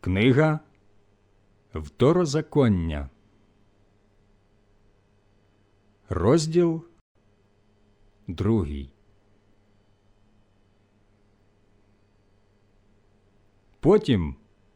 Книга Второзаконня, розділ другий. Потім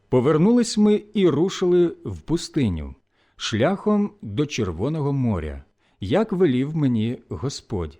повернулись ми і рушили в пустиню шляхом до Червоного моря, як велів мені Господь,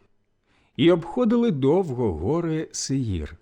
і обходили довго гори Сеїр.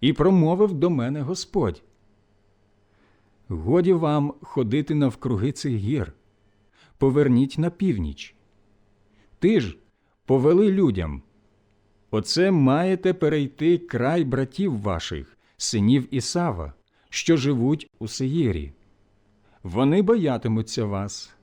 І промовив до мене Господь. Годі вам ходити навкруги цих гір. Поверніть на північ. Ти ж повели людям. Оце маєте перейти край братів ваших, синів Ісава, що живуть у Сеїрі. Вони боятимуться вас.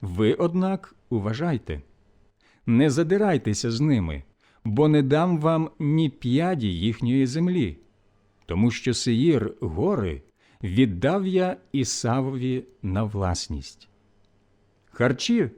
Ви, однак, уважайте. Не задирайтеся з ними, бо не дам вам ні п'яді їхньої землі, тому що Сеїр гори віддав я Ісавові на власність. Харчі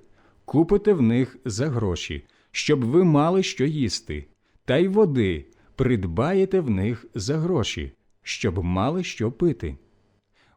купите в них за гроші, щоб ви мали що їсти, та й води придбаєте в них за гроші, щоб мали що пити.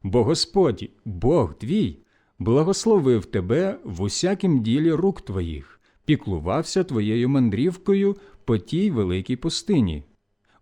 Бо Господь, Бог твій, благословив тебе в усякім ділі рук твоїх, піклувався твоєю мандрівкою по тій великій пустині.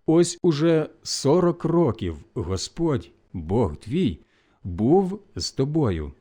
Ось уже сорок років Господь, Бог твій, був з тобою.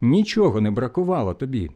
Нічого не бракувало тобі.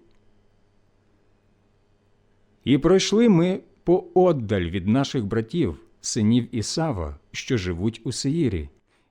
І пройшли ми пооддаль від наших братів, синів Ісава, що живуть у Сеїрі,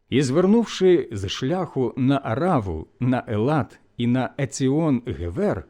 і, звернувши з шляху на Араву, на Елат і на Еціон Гевер,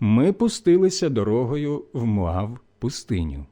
ми пустилися дорогою в Моав пустиню.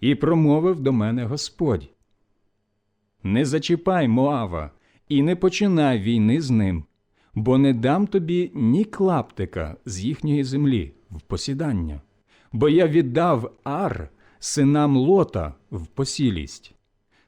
І промовив до мене Господь Не зачіпай Моава і не починай війни з ним, бо не дам тобі ні клаптика з їхньої землі в посідання, бо я віддав Ар синам Лота в посілість.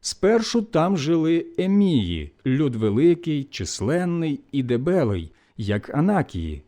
Спершу там жили Емії, люд великий, численний і дебелий, як Анакії.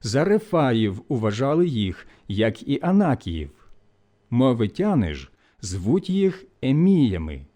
За Рефаїв уважали їх, як і Анакіїв. Мовитяни ж звуть їх Еміями.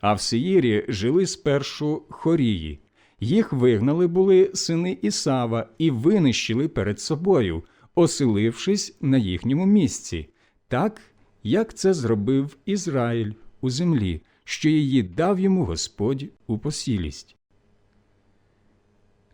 А в Сеїрі жили спершу хорії. Їх вигнали були сини Ісава і винищили перед собою, оселившись на їхньому місці, так, як це зробив Ізраїль у землі, що її дав йому Господь у посілість.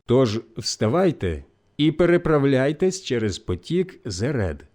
Тож вставайте і переправляйтесь через потік Зеред.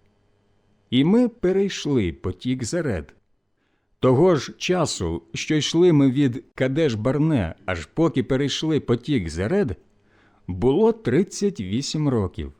І ми перейшли потік Зеред. Того ж часу, що йшли ми від Кадеш Барне, аж поки перейшли потік Зеред, було 38 років,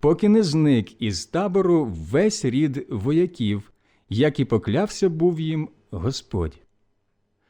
поки не зник із табору весь рід вояків, як і поклявся був їм Господь.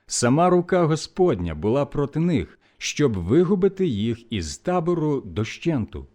Сама рука Господня була проти них, щоб вигубити їх із табору дощенту.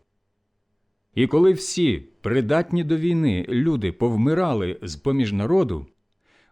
І коли всі придатні до війни люди повмирали з поміж народу,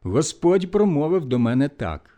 Господь промовив до мене так.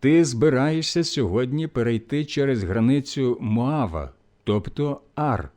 Ти збираєшся сьогодні перейти через границю Моава, тобто Ар,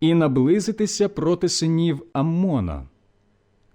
і наблизитися проти синів Аммона.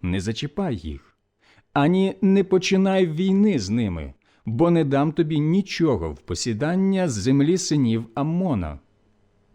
Не зачіпай їх, ані не починай війни з ними, бо не дам тобі нічого в посідання з землі синів Аммона.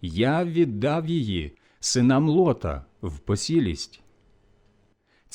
Я віддав її синам Лота в посілість.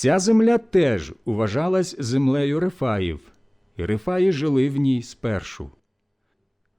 Ця земля теж уважалась землею Рефаїв, і Рефаї жили в ній спершу.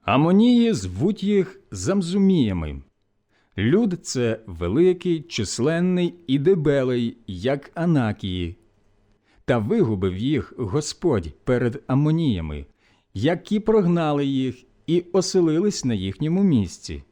Амонії звуть їх Замзуміями. Люд це великий, численний і дебелий, як Анакії. Та вигубив їх Господь перед Амоніями, які прогнали їх і оселились на їхньому місці.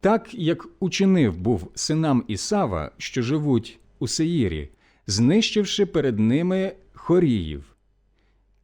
Так як учинив був синам Ісава, що живуть у Сеїрі, знищивши перед ними хоріїв.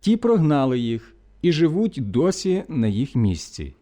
Ті прогнали їх і живуть досі на їх місці.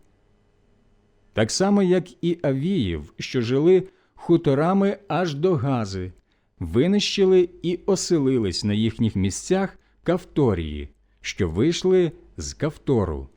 Так само, як і Авіїв, що жили хуторами аж до Гази, винищили і оселились на їхніх місцях Кавторії, що вийшли з Кавтору.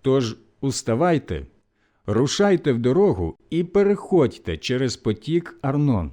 Тож уставайте, рушайте в дорогу і переходьте через потік Арнон.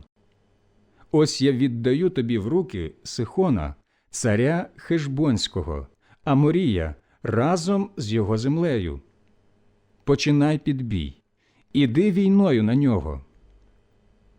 Ось я віддаю тобі в руки Сихона, царя Хешбонського, Аморія разом з його землею. Починай підбій, іди війною на нього.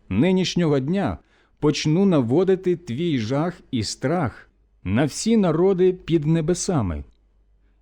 Нинішнього дня почну наводити твій жах і страх на всі народи під небесами.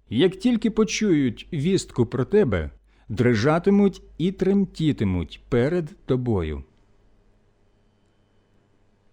Як тільки почують вістку про тебе, дрижатимуть і тремтітимуть перед тобою.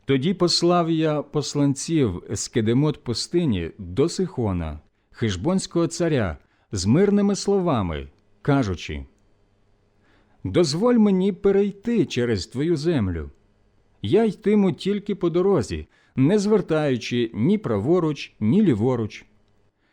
Тоді послав я посланців з Кедемот пустині до Сихона, хижбонського царя, з мирними словами, кажучи Дозволь мені перейти через твою землю. Я йтиму тільки по дорозі, не звертаючи ні праворуч, ні ліворуч.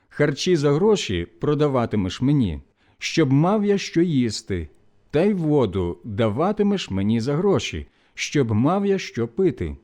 Харчі за гроші продаватимеш мені, щоб мав я що їсти, та й воду даватимеш мені за гроші, щоб мав я що пити.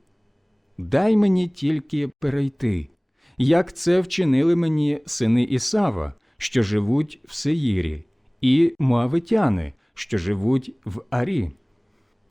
Дай мені тільки перейти, як це вчинили мені сини Ісава, що живуть в Сеїрі, і Моавитяни, що живуть в Арі,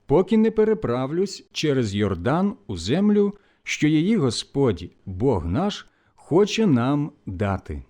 поки не переправлюсь через Йордан у землю, що її Господь, Бог наш, хоче нам дати.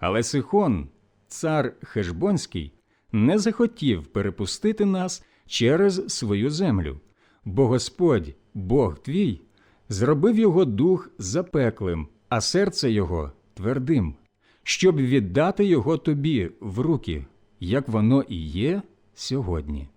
Але Сихон, цар Хешбонський, не захотів перепустити нас через свою землю, бо Господь, Бог твій, зробив його дух запеклим, а серце його твердим, щоб віддати його тобі в руки, як воно і є сьогодні.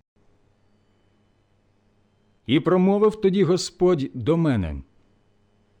І промовив тоді Господь до мене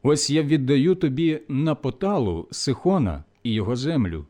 Ось я віддаю тобі на поталу Сихона і його землю.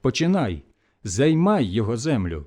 Починай, займай його землю.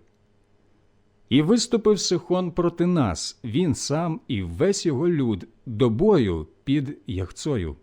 І виступив Сихон проти нас, він сам і весь його люд, до бою під Яхцою.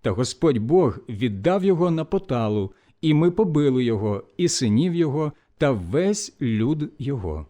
Та Господь Бог віддав його на поталу, і ми побили його, і синів його, та весь люд його.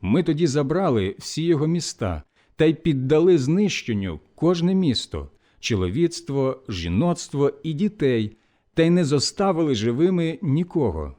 Ми тоді забрали всі його міста та й піддали знищенню кожне місто, чоловіцтво, жіноцтво і дітей, та й не зоставили живими нікого.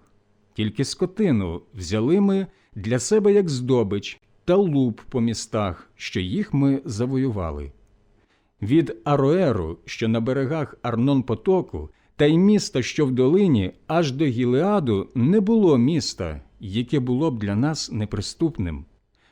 Тільки скотину взяли ми для себе як здобич та луп по містах, що їх ми завоювали. Від Ароеру, що на берегах Арнон Потоку, та й міста, що в долині, аж до Гілеаду не було міста, яке було б для нас неприступним.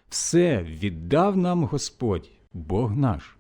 Все віддав нам Господь, Бог наш.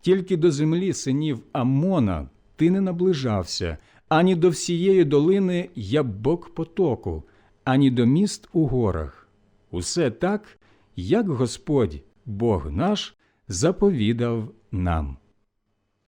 Тільки до землі синів Аммона ти не наближався, ані до всієї долини Ябок потоку, ані до міст у горах. Усе так, як Господь, Бог наш, заповідав нам.